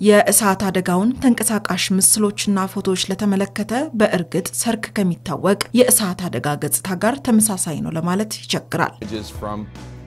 የእሳት አደጋውን ተንቀሳቃሽ ምስሎችና ፎቶዎች ለተመለከተ በእርግጥ ሰርክ ከሚታወቅ የእሳት አደጋ ገጽታ ጋር ተመሳሳይ ነው ለማለት ይቸግራል። Images from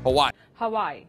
Hawaii. Hawaii.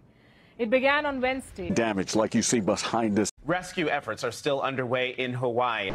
It began on Wednesday. damage like you see behind us. Rescue efforts are still underway in Hawaii.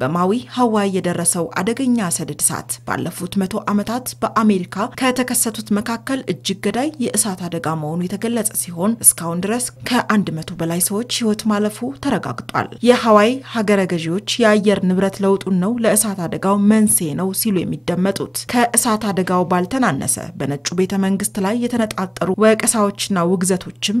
በማዊ ሀዋይ የደረሰው አደገኛ ሰደድ እሳት ባለፉት መቶ ዓመታት በአሜሪካ ከተከሰቱት መካከል እጅግ ገዳይ የእሳት አደጋ መሆኑ የተገለጸ ሲሆን እስካሁን ድረስ ከአንድ መቶ በላይ ሰዎች ሕይወት ማለፉ ተረጋግጧል። የሀዋይ ሀገረ ገዢዎች የአየር ንብረት ለውጡን ነው ለእሳት አደጋው መንስኤ ነው ሲሉ የሚደመጡት ከእሳት አደጋው ባልተናነሰ በነጩ ቤተ መንግስት ላይ የተነጣጠሩ ወቀሳዎችና ውግዘቶችም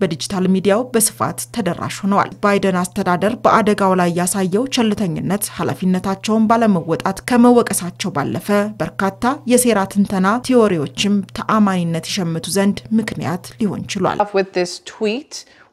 በዲጂታል ሚዲያው በስፋት ተደራሽ ሆነዋል። ባይደን አስተዳደር በአደጋው ላይ ያሳየው ቸልተኝነት ኃላፊነታቸውን ባለመወጣት ከመወቀሳቸው ባለፈ በርካታ የሴራ ትንተና ቲዎሪዎችም ተአማኒነት ይሸምቱ ዘንድ ምክንያት ሊሆን ችሏል።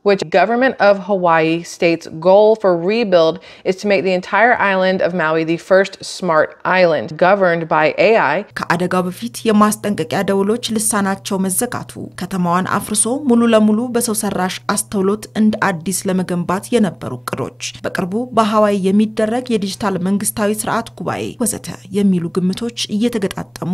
which government of Hawaii state's goal for rebuild is to make the entire island of Maui the first smart island governed by AI. ከአደጋው በፊት የማስጠንቀቂያ ደውሎች ልሳናቸው መዘጋቱ ከተማዋን አፍርሶ ሙሉ ለሙሉ በሰው ሰራሽ አስተውሎት እንደ አዲስ ለመገንባት የነበሩ እቅዶች፣ በቅርቡ በሀዋይ የሚደረግ የዲጂታል መንግስታዊ ስርዓት ጉባኤ ወዘተ የሚሉ ግምቶች እየተገጣጠሙ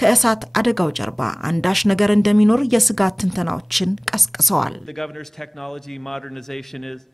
ከእሳት አደጋው ጀርባ አንዳች ነገር እንደሚኖር የስጋት ትንተናዎችን ቀስቅሰዋል። The governor's technology modernization is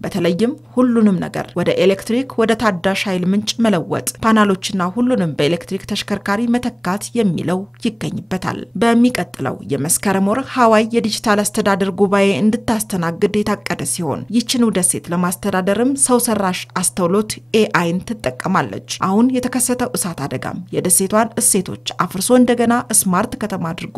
በተለይም ሁሉንም ነገር ወደ ኤሌክትሪክ ወደ ታዳሽ ኃይል ምንጭ መለወጥ፣ ፓናሎችና ሁሉንም በኤሌክትሪክ ተሽከርካሪ መተካት የሚለው ይገኝበታል። በሚቀጥለው የመስከረም ወር ሀዋይ የዲጂታል አስተዳደር ጉባኤ እንድታስተናግድ የታቀደ ሲሆን ይህችኑ ደሴት ለማስተዳደርም ሰው ሰራሽ አስተውሎት AI ን ትጠቀማለች። አሁን የተከሰተው እሳት አደጋም የደሴቷን እሴቶች አፍርሶ እንደገና smart ከተማ አድርጎ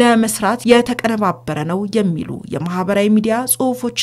ለመስራት የተቀነባበረ ነው የሚሉ የማህበራዊ ሚዲያ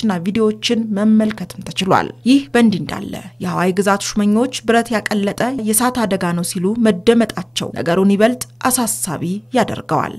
ጽሁፎችና ቪዲዮዎችን መመልከትም ተችሏል። ይህ በእንዲህ እንዳለ የሀዋይ ግዛት ሹመኞች ብረት ያቀለጠ የእሳት አደጋ ነው ሲሉ መደመጣቸው ነገሩን ይበልጥ አሳሳቢ ያደርገዋል።.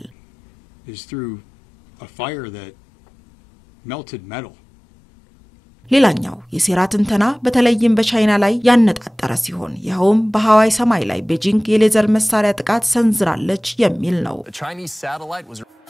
ሌላኛው የሴራ ትንተና በተለይም በቻይና ላይ ያነጣጠረ ሲሆን ይኸውም በሀዋይ ሰማይ ላይ ቤጂንግ የሌዘር መሳሪያ ጥቃት ሰንዝራለች የሚል ነው።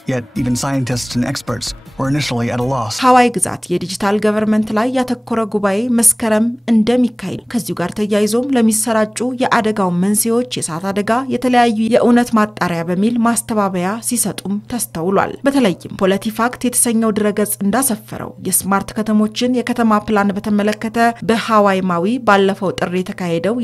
Yet, even scientists and experts were initially at a loss. ሀዋይ ግዛት የዲጂታል government ላይ ያተኮረ ጉባኤ መስከረም እንደሚካሄድ ከዚሁ ጋር ተያይዞም ለሚሰራጩ የአደጋው መንስኤዎች የእሳት አደጋ የተለያዩ የእውነት ማጣሪያ በሚል ማስተባበያ ሲሰጡም ተስተውሏል። በተለይም ፖለቲፋክት የተሰኘው ድረገጽ እንዳሰፈረው የ smart ከተሞችን የከተማ ፕላን በተመለከተ በሀዋይ ማዊ ባለፈው ጥር የተካሄደው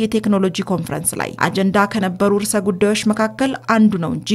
የቴክኖሎጂ ኮንፈረንስ ላይ አጀንዳ ከነበሩ ርዕሰ ጉዳዮች መካከል አንዱ ነው እንጂ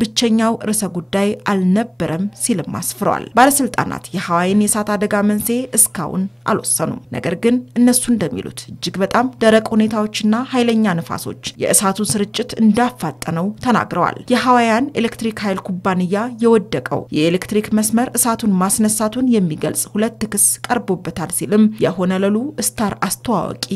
ብቸኛው ርዕሰ ጉዳይ አልነበረም ሲልም አስፍረዋል። ባለስልጣናት የሀዋይን የእሳት አደጋ መንስኤ እስካሁን አልወሰኑም። ነገር ግን እነሱ እንደሚሉት እጅግ በጣም ደረቅ ሁኔታዎችና ኃይለኛ ንፋሶች የእሳቱን ስርጭት እንዳፋጠነው ተናግረዋል። የሀዋያን ኤሌክትሪክ ኃይል ኩባንያ የወደቀው የኤሌክትሪክ መስመር እሳቱን ማስነሳቱን የሚገልጽ ሁለት ክስ ቀርቦበታል ሲልም የሆነለሉ ስታር አስተዋዋቂ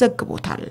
ዘግቦታል።